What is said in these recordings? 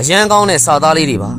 အရန်ကောင်းတဲ့စာသားလေးတွေပါ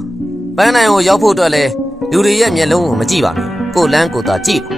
ပန်းနိုင်ကိုရောက်ဖို့အတွက်လဲလူတွေရဲ့မျက်လုံးကိုမကြည့်ပါနဲ့ကိုယ်လန်းကိုယ်သာကြည့်ပါ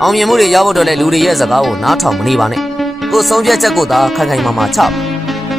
အောင်မြင်မှုတွေရဖို့အတွက်လဲလူတွေရဲ့စကားကိုနားထောင်မနေပါနဲ့ကိုယ်ဆုံးဖြတ်ချက်ကိုသာခိုင်ခိုင်မာမာချပါ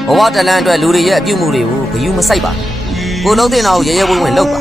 ဘဝတလန်းအတွက်လူတွေရဲ့အပြုမှုတွေကိုဂယုမစိုက်ပါနဲ့ကိုယ်လုံးတင်တာကိုရဲရဲဝံ့ဝံ့လုပ်ပါ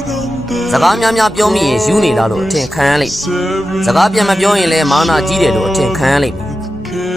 စကားများများပြောမိရင်ယူနေလားလို့အထင်ခံရလိမ့်မယ်စကားပြန်မပြောရင်လဲမာနာကြီးတယ်လို့အထင်ခံရလိမ့်မယ်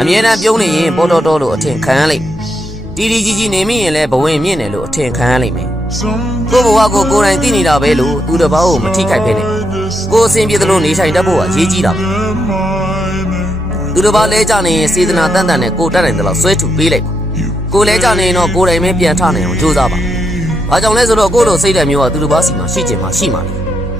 အမြဲတမ်းပြုံးနေရင်ပေါ်တော်တော်လို့အထင်ခံရလိမ့်မယ်တီတီကြီးကြီးနေမိရင်လဲဘဝင်မြင့်တယ်လို့အထင်ခံရလိမ့်မယ် ကိုယ့်ဘဝကိုကိုယ်တိုင်သိနေတာပဲလို့သူတစ်ပါးကိုမထိခိုက်ပဲနဲ့ကိုယ်အစဉ်ပြေသလိုနေထိုင်တတ်ဖို့ကအရေးကြီးတာပဲသူတစ်ပါးလဲကြနေရင်စေတနာတန်တန်နဲ့ကိုယ်တတ်နိုင်တယ်လို့ဆွဲထုတ်ပေးလိုက်ပါကိုယ်လဲကြနေရင်တော့ကိုယ်တိုင်ပဲပြန်ထနိုင်အောင်ကြိုးစားပါဘာကြောင့်လဲဆိုတော့ကိုယ့်လိုစိတ်ဓာတ်မျိုးကသူတစ်ပါးစီမှာရှိချင်မှရှိမှလေ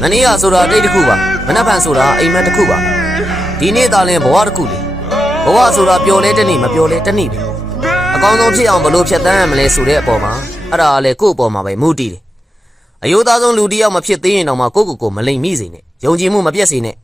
မနေ့ကဆိုတာတိတ်တစ်ခုပါမနှက်ဖန်ဆိုတာအိမ်မက်တစ်ခုပါဒီနေ့သာလင်ဘဝတစ်ခုလေဘဝဆိုတာပျော်လဲတစ်နေ့မပျော်လဲတစ်နေ့ပဲအကောင်းဆုံးဖြစ်အောင်ဘလို့ဖြတ်တန်းရမလဲဆိုတဲ့အပေါ်မှာ အဲ့ဒါကလေကိုယ့်အပေါ်မှာပဲမူတည်တယ်အယိုးသားဆုံးလူတစ်ယောက်မဖြစ်သေးရင်တော့မှကိုယ့်ကိုယ်ကိုမလိမ်မိစေနဲ့ယုံကြည်မှုမပြတ်စေနဲ့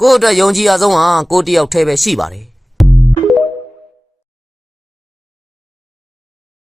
ကိုယ့်အတွက်ယုံကြည်ရဆုံးဟာကိုယ့်တစ်ယောက်တည်းပဲရှိပါတယ်